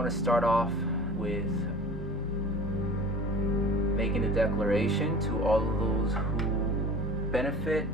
I want to start off with making a declaration to all of those who benefit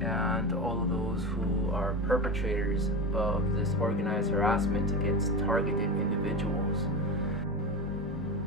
and all of those who are perpetrators of this organized harassment against targeted individuals.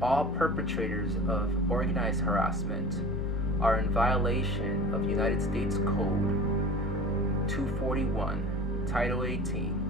All perpetrators of organized harassment are in violation of United States Code 241, Title 18,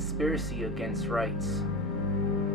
Conspiracy Against Rights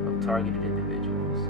of Targeted Individuals.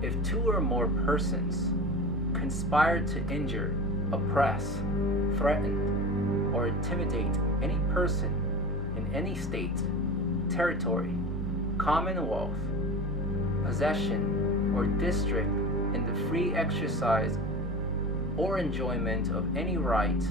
If two or more persons conspire to injure, oppress, threaten, or intimidate any person in any state, territory, commonwealth, possession, or district in the free exercise or enjoyment of any right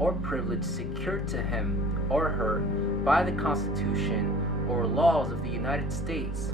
or privilege secured to him or her by the Constitution or laws of the United States,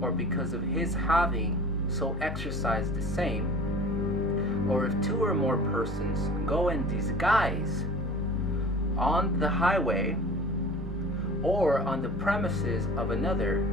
or because of his having so exercised the same, or if two or more persons go in disguise on the highway or on the premises of another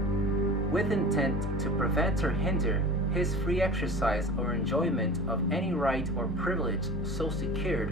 with intent to prevent or hinder his free exercise or enjoyment of any right or privilege so secured,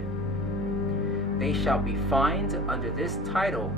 they shall be fined under this title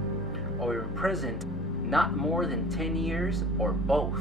or imprisoned not more than 10 years or both.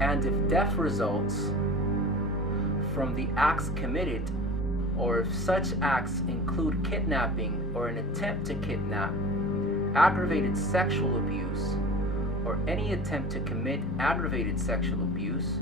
And if death results from the acts committed, or if such acts include kidnapping or an attempt to kidnap, aggravated sexual abuse, or any attempt to commit aggravated sexual abuse,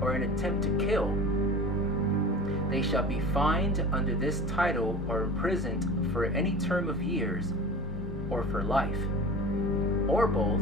or an attempt to kill, they shall be fined under this title or imprisoned for any term of years or for life, or both,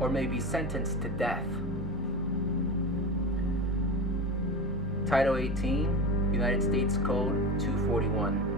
or may be sentenced to death. Title 18, United States Code 241.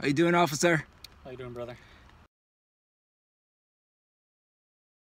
How you doing, officer? How you doing, brother?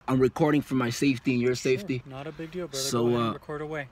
I'm recording for my safety and your safety. Sure, not a big deal, brother. So, Go ahead and uh, record away.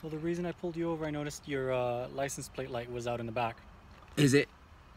Well, the reason I pulled you over, I noticed your uh, license plate light was out in the back. Is it?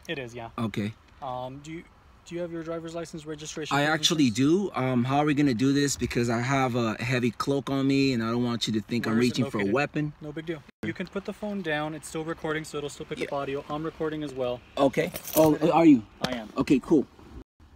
It is, yeah. Okay. Um, do you do you have your driver's license registration? I actually do. Um, how are we gonna do this? Because I have a heavy cloak on me, and I don't want you to think I'm Where it reaching for a weapon. No big deal. You can put the phone down. It's still recording, so it'll still pick up audio. I'm recording as well. Okay. Oh, are you? I am. Okay, cool.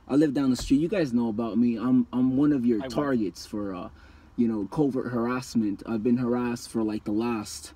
I live down the street. You guys know about me. I'm I'm one of your I will. targets for uh, you know, covert harassment. I've been harassed for like the last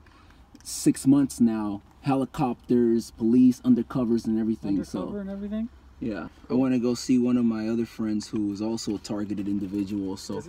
six months now. Helicopters, police, undercovers, and everything. Undercover So and everything. Yeah, I want to go see one of my other friends who is also a targeted individual. So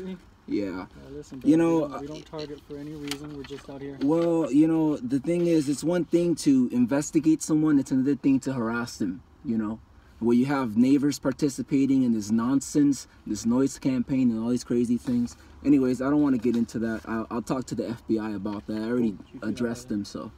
yeah. Well, listen, You know, we don't, we uh, don't target for any reason. We're just out here. Well, you know, the thing is, it's one thing to investigate someone, it's another thing to harass them, you know? Where you have neighbors participating in this nonsense, this noise campaign, and all these crazy things. Anyways, I don't want to get into that. I'll, I'll talk to the FBI about that. I already Cool. You do that addressed them, so.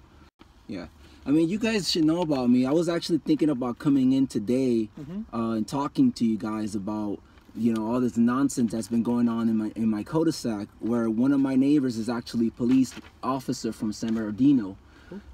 Yeah. I mean, you guys should know about me. I was actually thinking about coming in today Mhm. uh, and talking to you guys about you know all this nonsense that's been going on in my in my cul-de-sac where one of my neighbors is actually a police officer from San Bernardino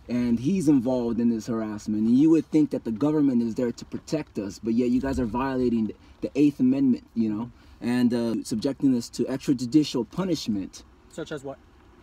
and he's involved in this harassment and you would think that the government is there to protect us but yet you guys are violating the, the eighth amendment you know and uh, subjecting us to extrajudicial punishment Such as what?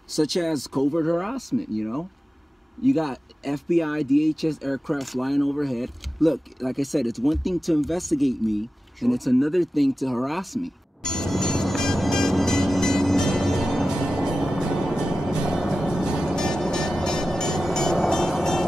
such as covert harassment, you know? You got FBI, DHS aircraft flying overhead. Look, like I said, it's one thing to investigate me, and it's another thing to harass me.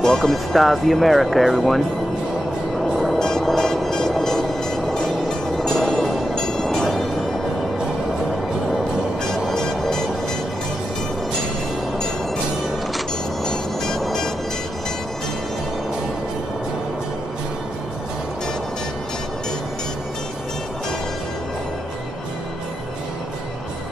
Welcome to Stasi America, everyone.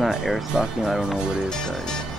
Not air stalking, I don't know what is, guys.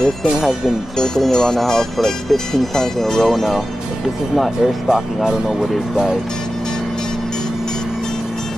This thing has been circling around the house for like 15 times in a row now. If this is not air stalking, I don't know what is, guys.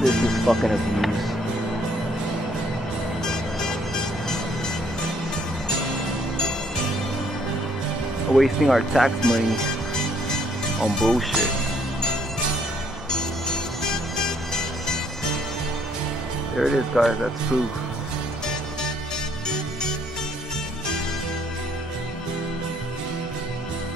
This is fucking abuse. Wasting our tax money on bullshit. There it is, guys. That's proof.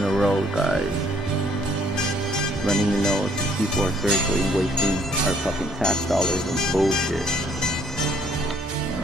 In a row, guys. Letting you know people are circling, wasting our fucking tax dollars on bullshit.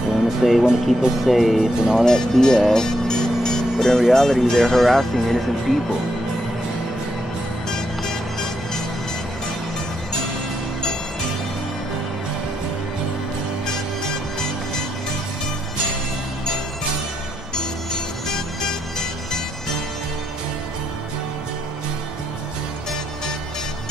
They want to say they want to keep us safe and all that BS. But in reality, they're harassing innocent people.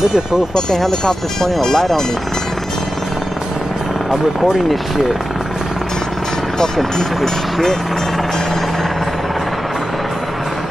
Look at full fucking helicopters pointing a light on me. I'm recording this shit. Fucking piece of shit.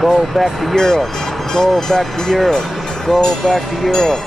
Go back to Europe. Go back to Europe. Go back to Europe.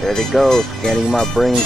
There it goes, scanning my brain.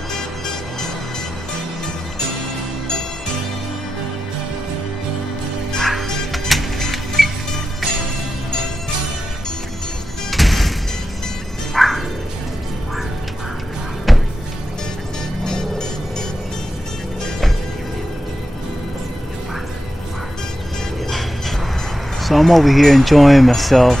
I'm over here enjoying myself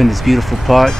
up in this beautiful park.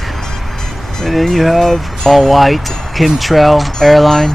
And then you have all white chemtrail airline,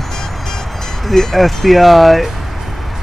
the FBI,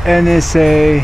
NSA,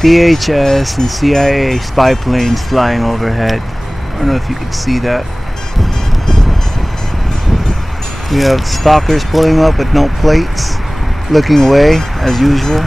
DHS, and CIA spy planes flying overhead. I don't know if you can see that. We have stalkers pulling up with no plates, looking away as usual.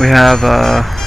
We have uh,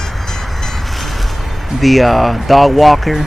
the uh, dog walker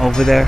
over there.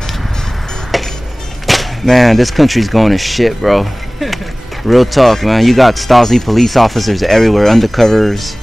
Man, this country's going to shit, bro. Real talk, man. You got Stasi police officers everywhere, undercovers,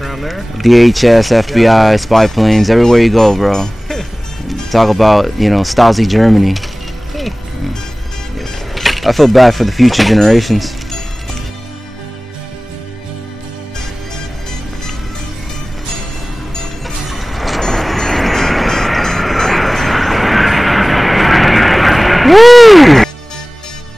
Around there? DHS, FBI, spy planes, everywhere you go, bro. Talk about, you know, Stasi Germany. I feel bad for the future generations.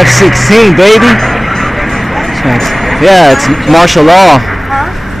F-16, baby. Yeah, it's martial law.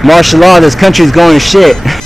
Martial law. This country's going to shit.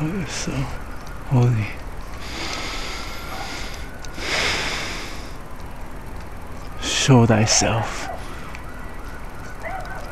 So, holy. Show thyself.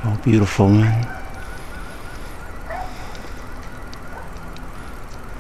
Oh, beautiful one.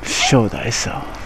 Show thyself.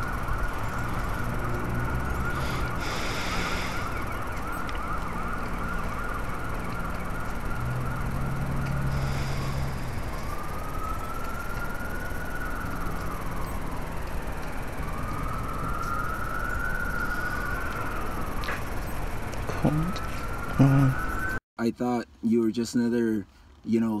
Cold. I thought you were just another, you know,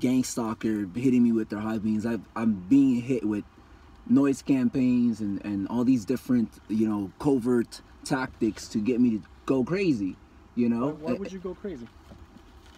gang stalker hitting me with their high beams. I, I'm being hit with noise campaigns and, and all these different, you know, covert tactics to get me to go crazy. You know, Why, why would you go crazy?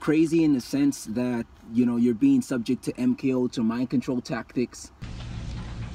crazy in the sense that you know you're being subject to MK Ultra mind control tactics.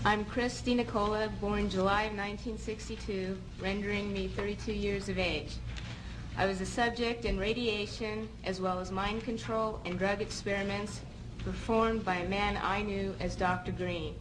I'm Christine deNicola, born July of 1962, rendering me 32 years of age. I was a subject in radiation as well as mind control and drug experiments performed by a man I knew as Dr. Green.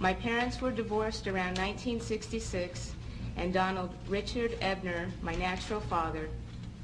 My parents were divorced around 1966 and Donald Richard Ebner, my natural father,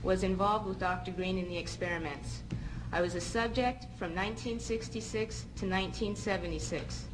was involved with Dr. Green in the experiments. I was a subject from 1966 to 1976.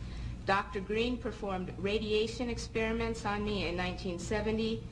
Dr. Green performed radiation experiments on me in 1970,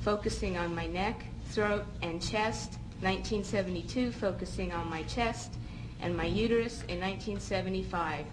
focusing on my neck, throat, and chest, 1972 focusing on my chest and my uterus in 1975.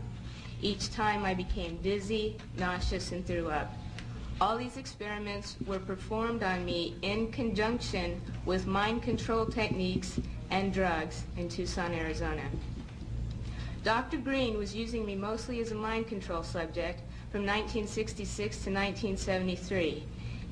Each time I became dizzy, nauseous, and threw up. All these experiments were performed on me in conjunction with mind control techniques and drugs in Tucson, Arizona. Dr. Green was using me mostly as a mind control subject from 1966 to 1973.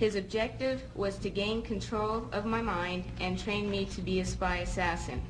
His objective was to gain control of my mind and train me to be a spy assassin.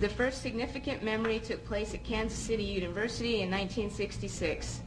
The first significant memory took place at Kansas City University in 1966.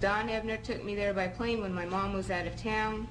Don Ebner took me there by plane when my mom was out of town.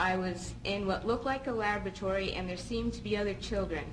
I was in what looked like a laboratory and there seemed to be other children.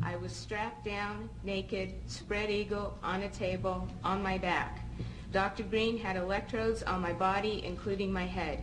I was strapped down, naked, spread eagle, on a table, on my back. Dr. Green had electrodes on my body, including my head.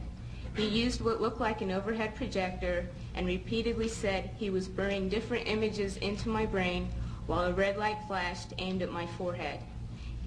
He used what looked like an overhead projector and repeatedly said he was burning different images into my brain while a red light flashed aimed at my forehead.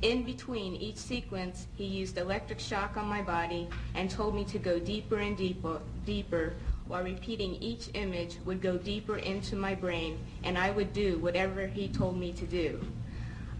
In between each sequence, he used electric shock on my body and told me to go deeper and deeper, deeper, while repeating each image would go deeper into my brain, and I would do whatever he told me to do.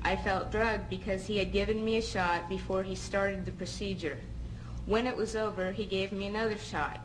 I felt drugged because he had given me a shot before he started the procedure. When it was over, he gave me another shot.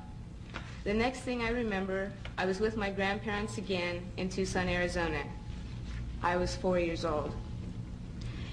The next thing I remember, I was with my grandparents again in Tucson, Arizona. I was four years old.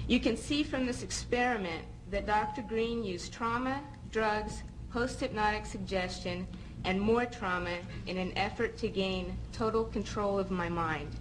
You can see from this experiment that Dr. Green used trauma, drugs, post-hypnotic suggestion, and more trauma in an effort to gain total control of my mind.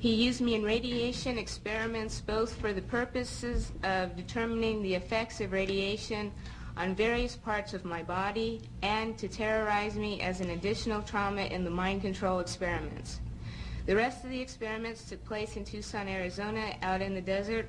He used me in radiation experiments both for the purposes of determining the effects of radiation on various parts of my body and to terrorize me as an additional trauma in the mind control experiments. The rest of the experiments took place in Tucson, Arizona, out in the desert.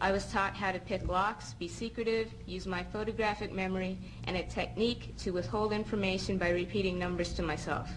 I was taught how to pick locks, be secretive, use my photographic memory, and a technique to withhold information by repeating numbers to myself.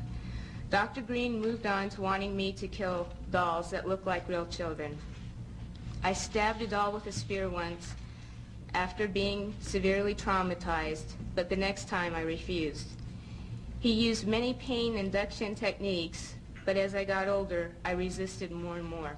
Dr. Green moved on to wanting me to kill dolls that look like real children. I stabbed a doll with a spear once after being severely traumatized, but the next time I refused. He used many pain induction techniques, but as I got older, I resisted more and more.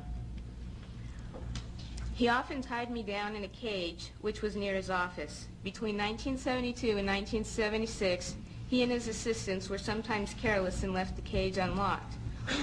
He often tied me down in a cage, which was near his office. Between 1972 and 1976, he and his assistants were sometimes careless and left the cage unlocked.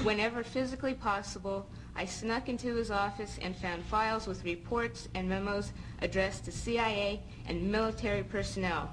Whenever physically possible, I snuck into his office and found files with reports and memos addressed to CIA and military personnel.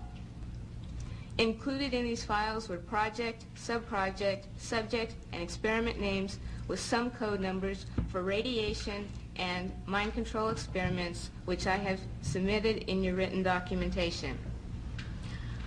Included in these files were project, subproject, subject, and experiment names with some code numbers for radiation and mind control experiments, which I have submitted in your written documentation.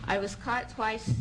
I was caught twice,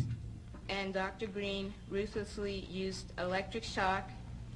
and Dr. Green ruthlessly used electric shock,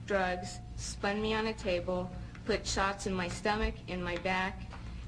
drugs, spun me on a table, put shots in my stomach, in my back,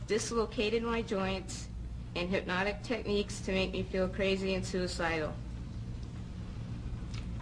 dislocated my joints, and hypnotic techniques to make me feel crazy and suicidal.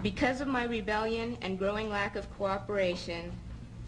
Because of my rebellion and growing lack of cooperation,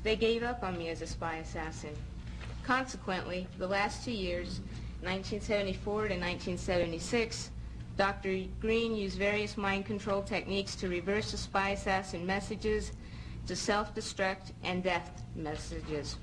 they gave up on me as a spy assassin. Consequently, the last two years, 1974 to 1976, Dr. Green used various mind control techniques to reverse the spy assassin messages to self-destruct and death messages.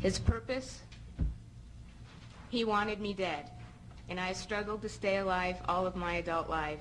His purpose? He wanted me dead, and I struggled to stay alive all of my adult life.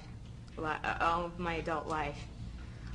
Uh, all of my adult life.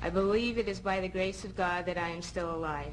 I believe it is by the grace of God that I am still alive.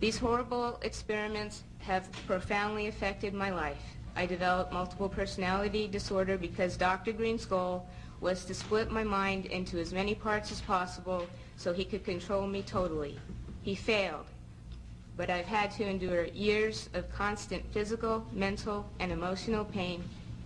These horrible experiments have profoundly affected my life. I developed multiple personality disorder because Dr. Green's goal was to split my mind into as many parts as possible so he could control me totally. He failed, but I've had to endure years of constant physical, mental, and emotional pain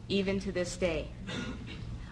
even to this day.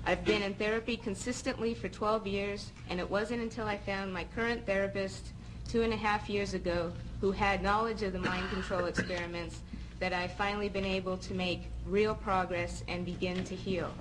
I've been in therapy consistently for 12 years, and it wasn't until I found my current therapist two and a half years ago who had knowledge of the mind control experiments that I've finally been able to make real progress and begin to heal.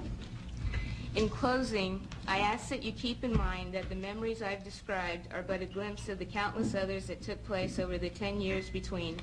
In closing, I ask that you keep in mind that the memories I've described are but a glimpse of the countless others that took place over the 10 years between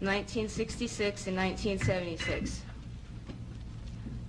1966 and 1976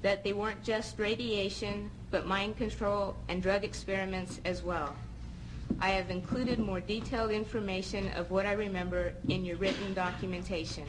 that they weren't just radiation, but mind control and drug experiments as well. I have included more detailed information of what I remember in your written documentation.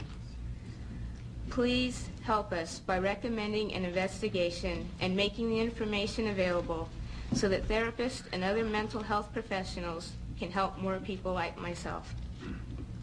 Please help us by recommending an investigation and making the information available so that therapists and other mental health professionals can help more people like myself.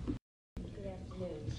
Good afternoon.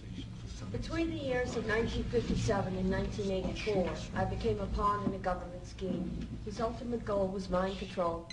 Between the years of 1957 and 1984, I became a pawn in a government scheme whose ultimate goal was mind control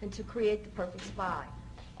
and to create the perfect spy,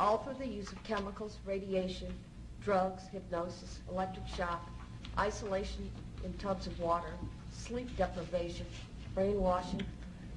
all through the use of chemicals, radiation, drugs, hypnosis, electric shock, isolation in tubs of water, sleep deprivation, brainwashing,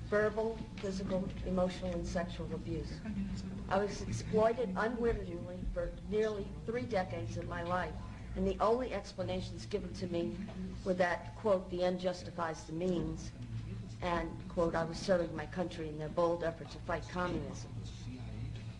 verbal, physical, emotional, and sexual abuse. I was exploited unwittingly for nearly three decades of my life and the only explanations given to me were that, quote, the end justifies the means, and, quote, I was serving my country in their bold effort to fight communism.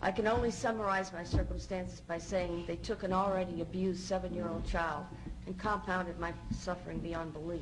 I can only summarize my circumstances by saying they took an already abused seven-year-old child and compounded my suffering beyond belief.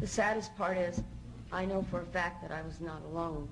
The saddest part is, I know for a fact that I was not alone.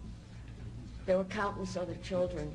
There were countless other children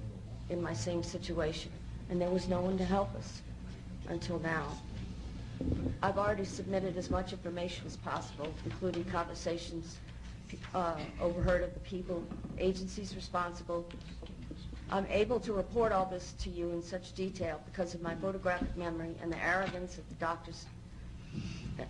in my same situation, and there was no one to help us until now. I've already submitted as much information as possible, including conversations uh, overheard of the people, agencies responsible. I'm able to report all this to you in such detail because of my photographic memory and the arrogance of the doctors,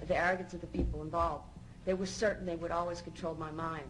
the arrogance of the people involved. They were certain they would always control my mind.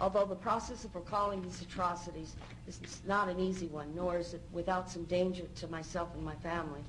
Although the process of recalling these atrocities is not an easy one, nor is it without some danger to myself and my family,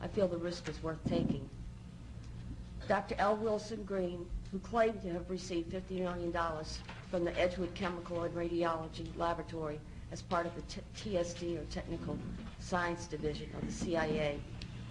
I feel the risk is worth taking. Dr. L. Wilson Green, who claimed to have received $50 million from the Edgewood Chemical and Radiology Laboratory as part of the TSD, or Technical Science Division of the CIA,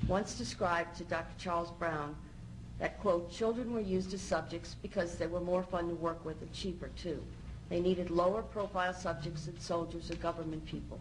once described to Dr. Charles Brown that, quote, children were used as subjects because they were more fun to work with and cheaper, too. They needed lower profile subjects than soldiers or government people.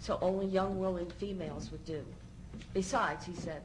So only young, willing females would do. Besides, he said,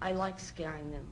I like scaring them.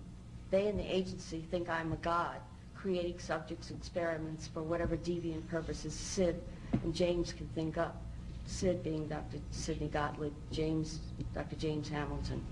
They and the agency think I'm a god, creating subjects experiments for whatever deviant purposes Sid and James can think up. Sid being Dr. Sidney Gottlieb, James, Dr. James Hamilton.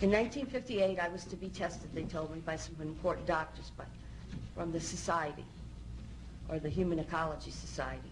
In 1958, I was to be tested, they told me, by some important doctors by, from the society, or the Human Ecology Society.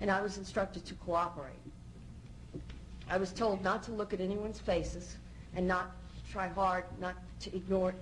And I was instructed to cooperate. I was told not to look at anyone's faces and not try hard not to ignore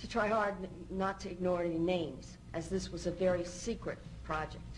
to try hard not to ignore any names, as this was a very secret project.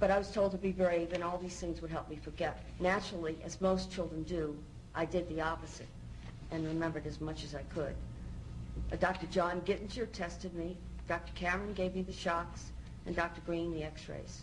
But I was told to be brave, and all these things would help me forget. Naturally, as most children do, I did the opposite and remembered as much as I could. Uh, Dr. John Gittinger tested me, Dr. Cameron gave me the shocks, and Dr. Green the x-rays.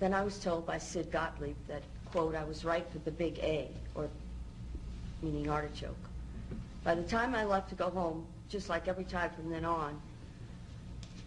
Then I was told by Sid Gottlieb that, quote, I was right for the big A, or meaning artichoke. By the time I left to go home, just like every time from then on,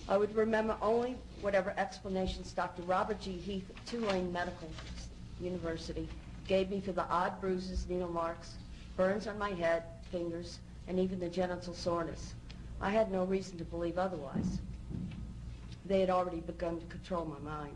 I would remember only whatever explanations Dr. Robert G. Heath Tulane Medical University gave me for the odd bruises, needle marks, burns on my head, fingers, and even the genital soreness. I had no reason to believe otherwise. They had already begun to control my mind.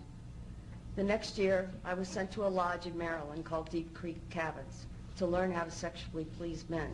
The next year, I was sent to a lodge in Maryland called Deep Creek Cabins to learn how to sexually please men.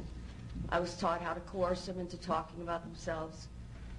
I was taught how to coerce them into talking about themselves,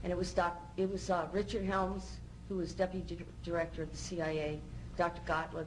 and it was doc, it was uh, Richard Helms, who was deputy director of the CIA, Dr. Gottlieb,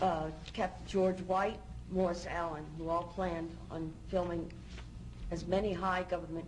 uh, Captain George White, Morse Allen, who all planned on filming as many high government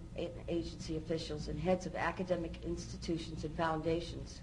agency officials and heads of academic institutions and foundations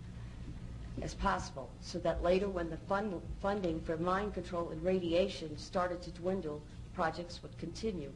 as possible, so that later when the fund, funding for mind control and radiation started to dwindle, projects would continue.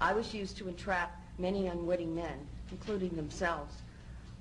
I was used to entrap many unwitting men, including themselves,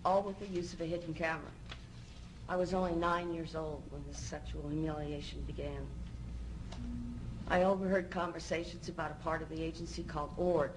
all with the use of a hidden camera. I was only nine years old when this sexual humiliation began. I overheard conversations about a part of the agency called ORD,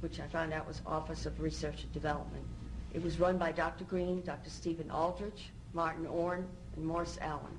which I found out was Office of Research and Development. It was run by Dr. Green, Dr. Stephen Aldrich, Martin Orne, and Morse Allen.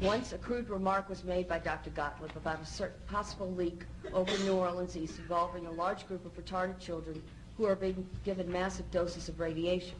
Once a crude remark was made by Dr. Gottlieb about a certain possible leak over New Orleans East involving a large group of retarded children who are being given massive doses of radiation.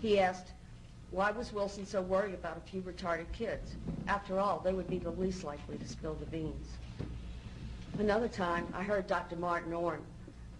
He asked, why was Wilson so worried about a few retarded kids? After all, they would be the least likely to spill the beans. Another time, I heard Dr. Martin Orne,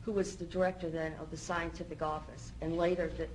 who was the director then of the scientific office and later the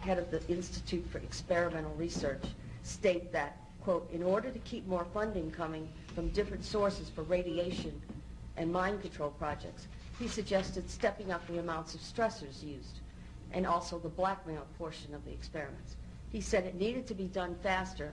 head of the Institute for Experimental Research, state that, quote, in order to keep more funding coming from different sources for radiation and mind control projects, he suggested stepping up the amounts of stressors used and also the blackmail portion of the experiments. He said it needed to be done faster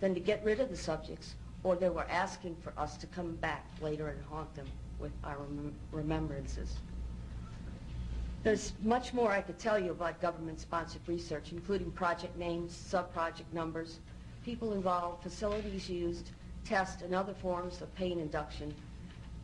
than to get rid of the subjects or they were asking for us to come back later and haunt them with our remem- remembrances. There's much more I could tell you about government-sponsored research, including project names, sub-project numbers, people involved, facilities used, tests, and other forms of pain induction.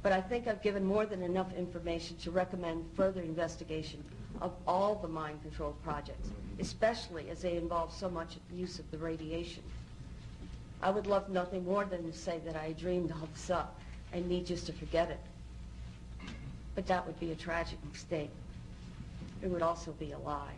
But I think I've given more than enough information to recommend further investigation of all the mind control projects, especially as they involve so much use of the radiation. I would love nothing more than to say that I dreamed all this up and need just to forget it. But that would be a tragic mistake. It would also be a lie.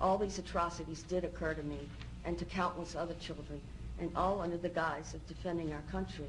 All these atrocities did occur to me and to countless other children, and all under the guise of defending our country.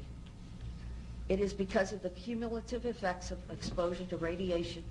It is because of the cumulative effects of exposure to radiation,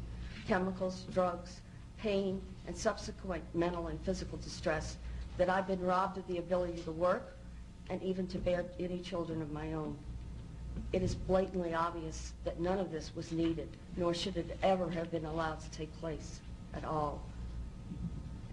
chemicals, drugs, pain, and subsequent mental and physical distress that I've been robbed of the ability to work and even to bear any children of my own. It is blatantly obvious that none of this was needed, nor should it ever have been allowed to take place at all.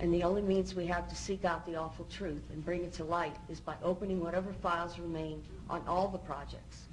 And the only means we have to seek out the awful truth and bring it to light is by opening whatever files remain on all the projects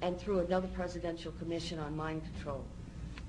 and through another presidential commission on mind control.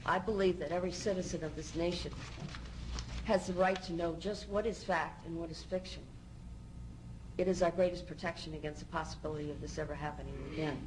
I believe that every citizen of this nation has the right to know just what is fact and what is fiction. It is our greatest protection against the possibility of this ever happening again.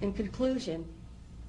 In conclusion,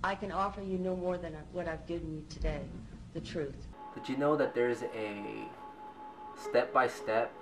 I can offer you no more than what I've given you today, the truth. Did you know that there's a step-by-step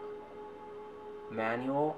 manual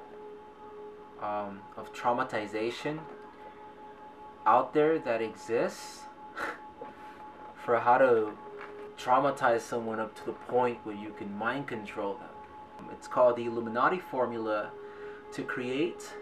um, of traumatization out there that exists for how to traumatize someone up to the point where you can mind control them. It's called the Illuminati formula to create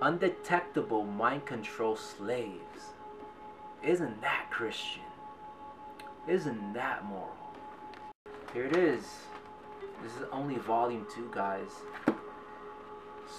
undetectable mind control slaves. Isn't that Christian? Isn't that moral? Here it is. This is only volume two, guys.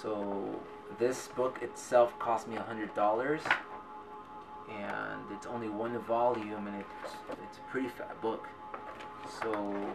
So this book itself cost me a hundred dollars, and it's only one volume, and it's it's a pretty fat book. So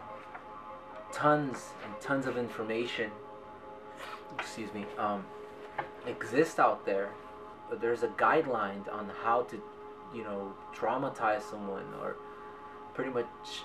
tons and tons of information. Excuse me. Um, exist out there. But there's a guideline on how to, you know, traumatize someone or pretty much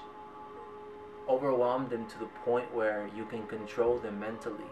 overwhelm them to the point where you can control them mentally.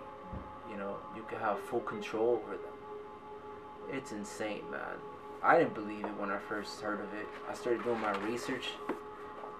You know, you can have full control over them. It's insane, man. I didn't believe it when I first heard of it. I started doing my research.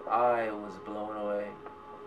I was blown away,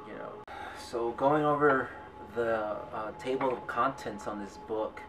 you know. So going over the uh, table of contents on this book,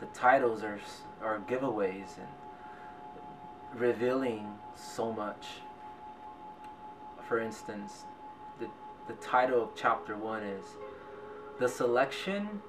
the titles are are giveaways and revealing so much. For instance, the the title of chapter one is the selection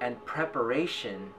and preparation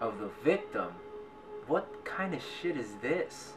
of the victim. What kind of shit is this?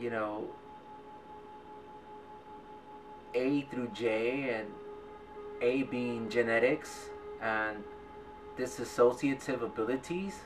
You know, A through J, and A being genetics, and disassociative abilities.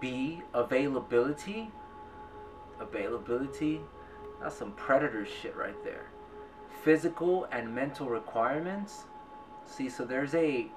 B, availability. Availability. That's some predator shit right there. Physical and mental requirements. See, so there's a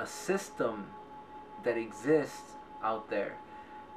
a system that exists out there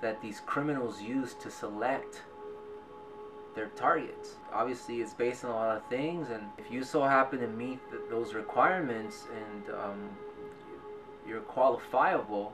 that these criminals use to select their targets. Obviously, it's based on a lot of things, and if you so happen to meet th- those requirements and um, you're qualifiable,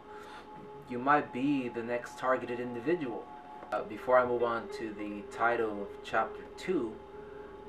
you might be the next targeted individual. Uh, before I move on to the title of chapter 2,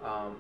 um,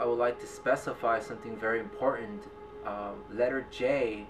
I would like to specify something very important. Uh, letter J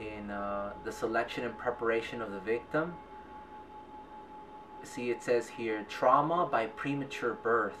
in uh, the selection and preparation of the victim. See, it says here trauma by premature birth.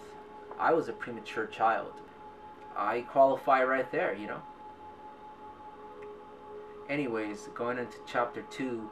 I was a premature child. I qualify right there, you know. Anyways, going into chapter 2,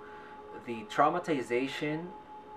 the traumatization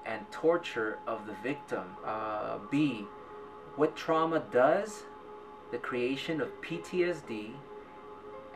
and torture of the victim. Uh, B, what trauma does, the creation of PTSD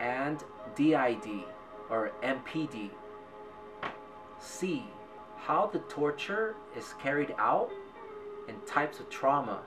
and DID or MPD. C, how the torture is carried out and types of trauma.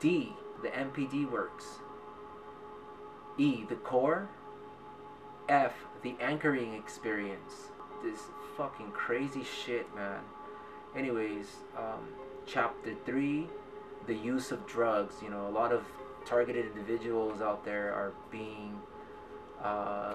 D, the MPD works. E, the core. F, the anchoring experience. This fucking crazy shit, man. Anyways, um, chapter 3, the use of drugs. You know, a lot of targeted individuals out there are being uh,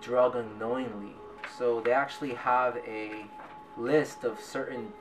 drug unknowingly. So they actually have a list of certain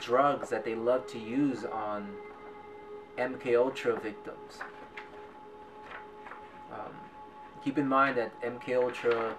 drugs that they love to use on MK Ultra victims. Um, keep in mind that MK Ultra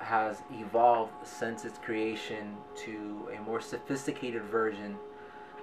has evolved since its creation to a more sophisticated version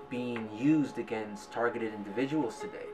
being used against targeted individuals today.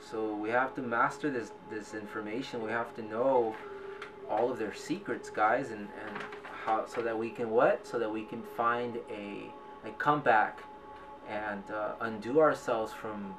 So we have to master this this information. We have to know all of their secrets, guys, and, and how so that we can what? So that we can find a a comeback and uh, undo ourselves from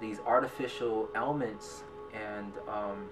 these artificial elements and um,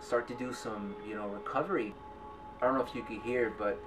start to do some you know recovery. I don't know if you can hear, but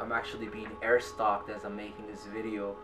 I'm actually being air stalked as I'm making this video.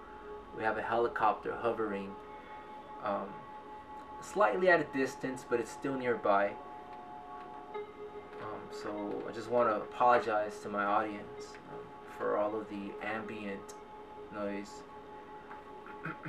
We have a helicopter hovering um, slightly at a distance, but it's still nearby. Um, so I just want to apologize to my audience um, for all of the ambient noise.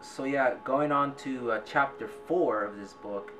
so yeah, going on to uh, chapter 4 of this book,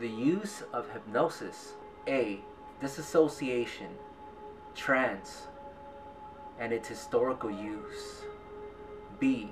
the use of hypnosis. A. Disassociation, trance, and its historical use. B.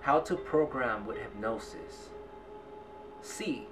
How to program with hypnosis. C.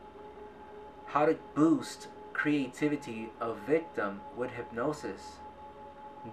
How to boost creativity of victim with hypnosis.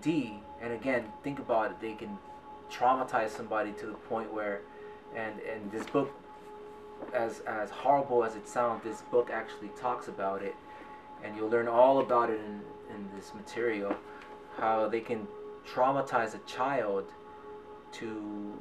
D. And again, think about it. They can traumatize somebody to the point where, and and this book, as as horrible as it sounds, this book actually talks about it, and you'll learn all about it in in this material, how they can traumatize a child to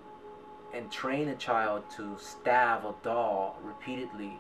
and train a child to stab a doll repeatedly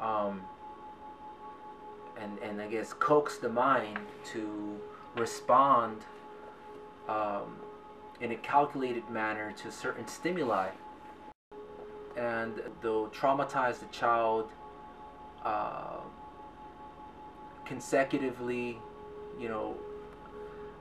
um, and and I guess coax the mind to respond um, in a calculated manner to certain stimuli, and they'll traumatize the child uh, consecutively, you know,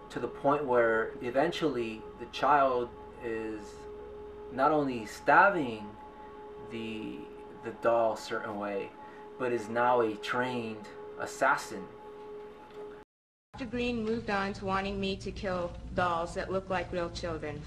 to the point where eventually the child is not only stabbing the the doll a certain way, but is now a trained assassin. Dr. Green moved on to wanting me to kill dolls that look like real children.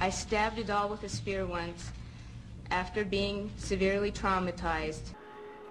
I stabbed a doll with a spear once after being severely traumatized.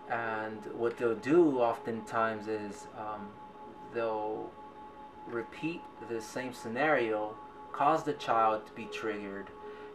And what they'll do oftentimes is um, they'll repeat the same scenario, cause the child to be triggered,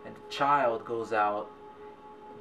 and the child goes out,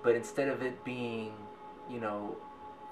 but instead of it being, you know,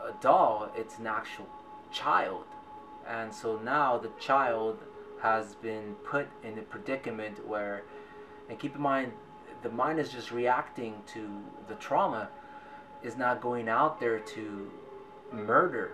a doll, it's an actual child. And so now the child has been put in a predicament where, and keep in mind, the mind is just reacting to the trauma, is not going out there to murder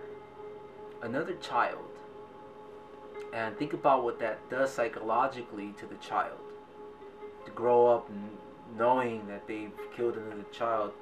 another child. And think about what that does psychologically to the child. To grow up knowing that they've killed another child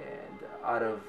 and out of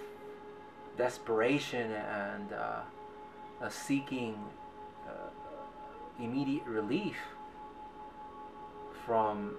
desperation and uh, uh, seeking uh, immediate relief from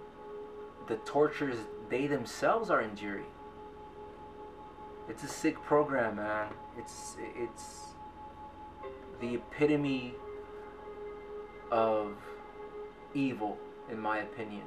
the tortures they themselves are enduring. It's a sick program, man. It's it's the epitome of evil, in my opinion.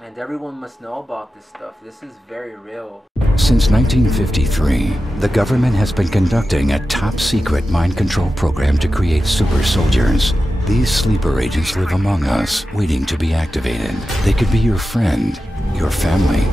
And everyone must know about this stuff. This is very real. Since 1953, the government has been conducting a top secret mind control program to create super soldiers. These sleeper agents live among us, waiting to be activated. They could be your friend, your family,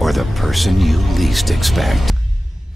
or the person you least expect.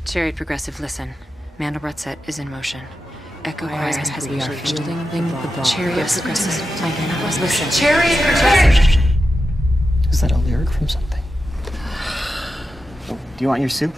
Chariot Progressive, listen. Mandelbrot set is in motion. Echo Horizon has been fielding the ball. Chariot Progressive, my Mandelbrot, listen. Chariot Progressive! Is that a lyric from something? Do you want your soup?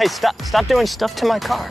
Hey, stop stop doing stuff to my car.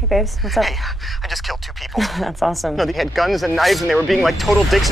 Hey, babes, what's up? Hey, I just killed two people. That's awesome. No, they had guns and knives and they were being like total dicks.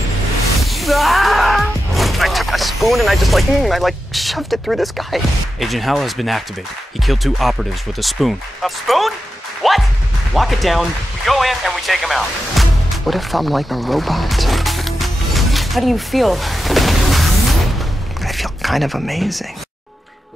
Ah! I took a spoon and I just like, mm, I like shoved it through this guy. Agent Hal has been activated. He killed two operatives with a spoon. A spoon? What? Lock it down. We go in and we take him out. What if I'm like a robot? How do you feel? I feel kind of amazing.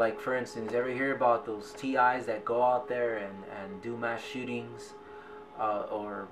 Like for instance, ever hear about those TIs that go out there and, and do mass shootings, uh, or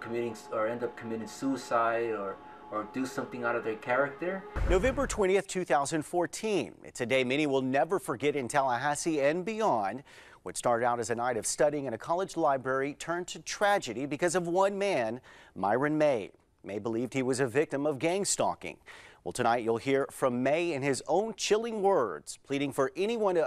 committing or end up committing suicide or or do something out of their character. November 20th, 2014. It's a day many will never forget in Tallahassee and beyond. What started out as a night of studying in a college library turned to tragedy because of one man, Myron May. May believed he was a victim of gang stalking. Well, tonight you'll hear from May in his own chilling words, pleading for anyone to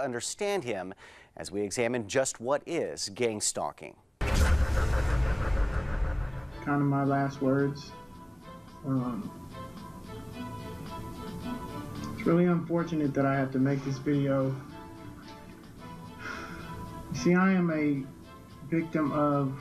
understand him as we examine just what is gang stalking. Kind of my last words. Um, it's really unfortunate that I have to make this video. You see, I am a victim of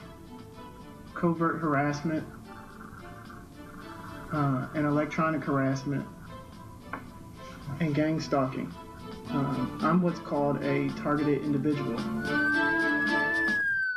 covert harassment uh, and electronic harassment and gang stalking. Um, I'm what's called a targeted individual.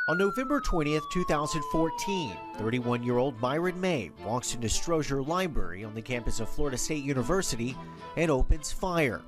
On November 20th, 2014, 31 year old Myron May walks into Strozier Library on the campus of Florida State University and opens fire.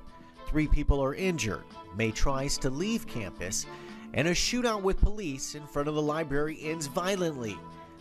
Three people are injured. May tries to leave campus, and a shootout with police in front of the library ends violently.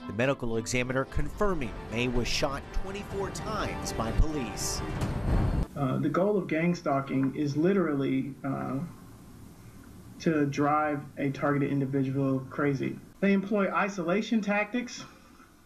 The medical examiner confirming May was shot 24 times by police. Uh, the goal of gang stalking is literally uh, to drive a targeted individual crazy. They employ isolation tactics.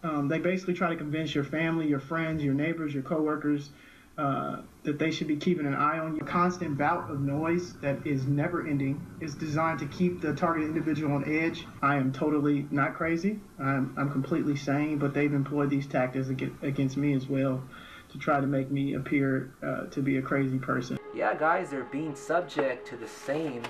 Um, they basically try to convince your family, your friends, your neighbors, your coworkers uh, that they should be keeping an eye on you. A constant bout of noise that is never ending is designed to keep the targeted individual on edge. I am totally not crazy. I'm, I'm completely sane, but they've employed these tactics against me as well to try to make me appear uh, to be a crazy person. Yeah, guys, they're being subject to the same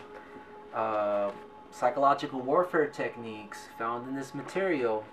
uh, psychological warfare techniques found in this material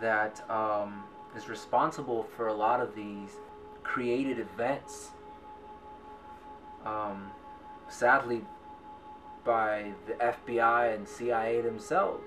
that um, is responsible for a lot of these created events. Um, sadly, by the FBI and CIA themselves.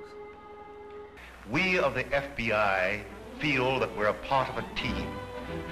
We of the FBI feel that we're a part of a team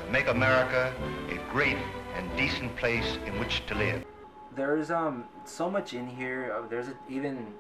to make America a great and decent place in which to live. There's um so much in here. Uh, there's a, even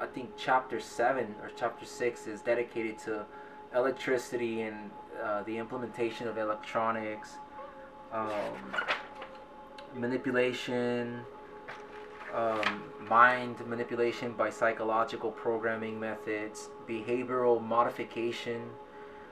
I think chapter seven or chapter six is dedicated to electricity and uh, the implementation of electronics, um, manipulation, um, mind manipulation by psychological programming methods, behavioral modification,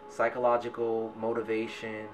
psychological motivation.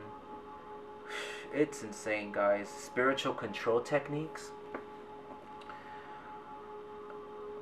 It's insane, guys. Spiritual control techniques,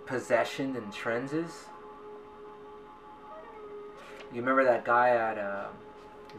possession and trances. You remember that guy at uh,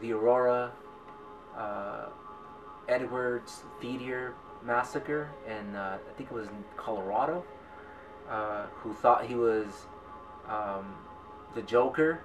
the Aurora uh, Edwards Theater massacre in uh, I think it was in Colorado, uh, who thought he was um, the Joker.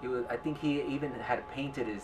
He was I think he even had painted his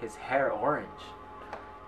his hair orange,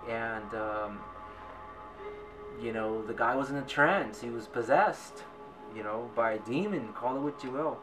and um, you know the guy was in a trance. He was possessed, you know, by a demon. Call it what you will.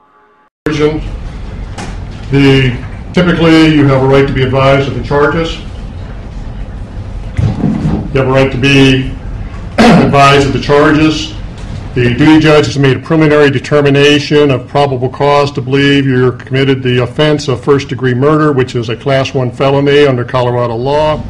The typically you have a right to be advised of the charges. You have a right to be advised of the charges. The duty judge has made a preliminary determination of probable cause to believe you're committed the offense of first degree murder, which is a class one felony under Colorado law.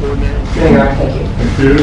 Thank you.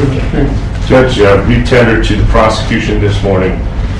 Judge, uh, we tendered to the prosecution this morning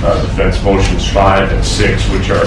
uh, defense motions five and six, which are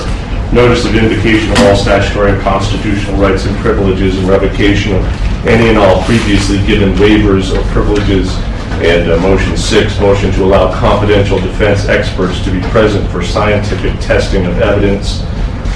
notice of invocation of all statutory and constitutional rights and privileges and revocation of any and all previously given waivers or privileges. And uh, motion six, motion to allow confidential defense experts to be present for scientific testing of evidence.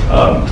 Um,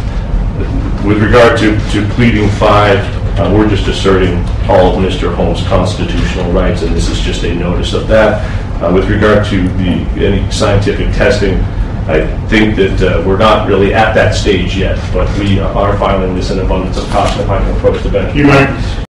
with regard to, to pleading five, uh, we're just asserting all of Mr. Holmes' constitutional rights, and this is just a notice of that. Uh, with regard to the any scientific testing, I think that uh, we're not really at that stage yet, but we are filing this in abundance of caution if I can approach the bench. You might.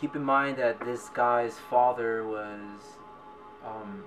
Keep in mind that this guy's father was, um,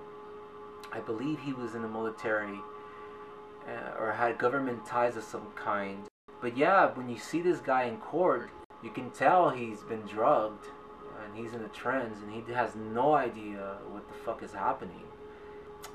I believe he was in the military uh, or had government ties of some kind. But yeah, when you see this guy in court, you can tell he's been drugged and he's in a trance and he has no idea what the fuck is happening.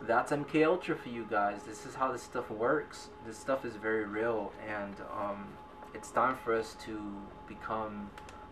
That's MK Ultra for you guys. This is how this stuff works. This stuff is very real and um, it's time for us to become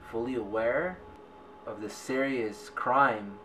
fully aware of the serious crime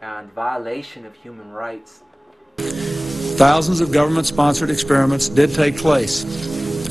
and violation of human rights. Thousands of government sponsored experiments did take place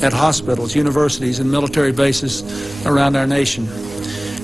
at hospitals, universities, and military bases around our nation.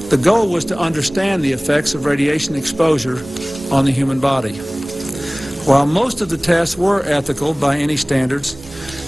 The goal was to understand the effects of radiation exposure on the human body. While most of the tests were ethical by any standards,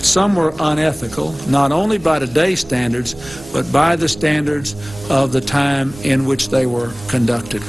some were unethical, not only by today's standards, but by the standards of the time in which they were conducted.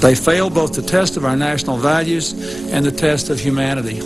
They failed both the test of our national values and the test of humanity.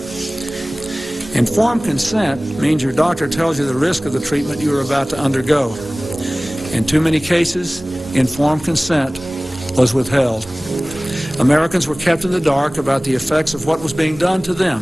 Informed consent means your doctor tells you the risk of the treatment you are about to undergo. In too many cases, informed consent was withheld. Americans were kept in the dark about the effects of what was being done to them.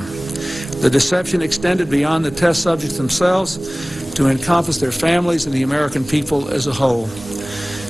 The deception extended beyond the test subjects themselves to encompass their families and the American people as a whole.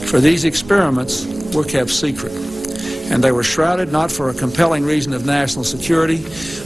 For these experiments were kept secret, and they were shrouded not for a compelling reason of national security,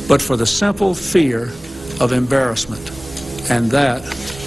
but for the simple fear of embarrassment. And that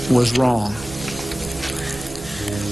was wrong.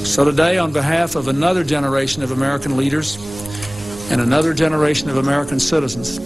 So today, on behalf of another generation of American leaders and another generation of American citizens,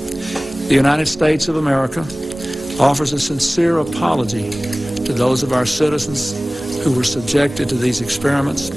the United States of America offers a sincere apology to those of our citizens who were subjected to these experiments,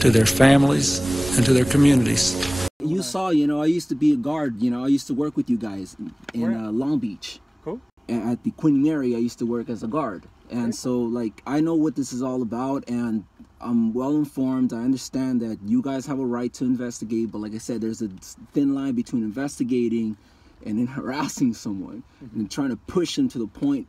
to their families, and to their communities. You saw, you know, I used to be a guard. You know, I used to work with you guys in uh, Long Beach. Cool. At the Queen Mary, I used to work as a guard, and so like I know what this is all about, and I'm well informed. I understand that you guys have a right to investigate, but like I said, there's a thin line between investigating and then harassing someone Mm-hmm. and trying to push them to the point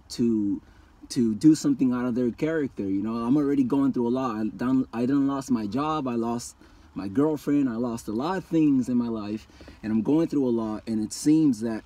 to to do something out of their character. You know, I'm already going through a lot. I done I done lost my job. I lost my girlfriend. I lost a lot of things in my life, and I'm going through a lot. And it seems that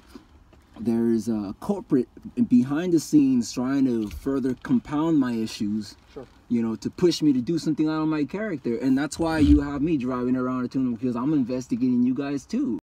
there's a corporate behind the scenes trying to further compound my issues sure. you know to push me to do something out of my character. And that's why you have me driving around a tune because i'm investigating you guys too.